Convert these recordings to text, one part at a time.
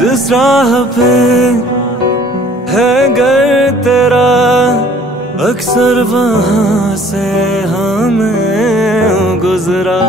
जिस राह पे है घर तेरा, अक्सर वहाँ से हमें गुजरा।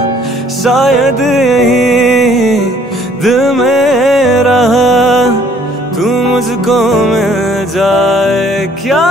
शायद यही दिल में रहा तू मुझको मिल जाए, क्या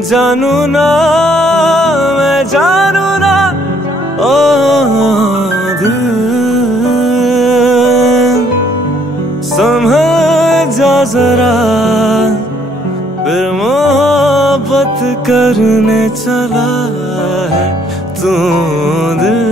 जानू ना, मैं जानू ना, ओ समझ जा जरा, फिर मोहब्बत करने चला है तू दिल।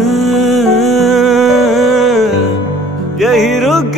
यही रुक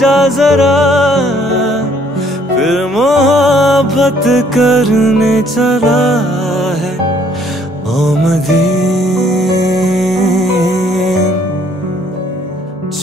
जा जरा। मोहब्बत करने चला है ओ मदीन।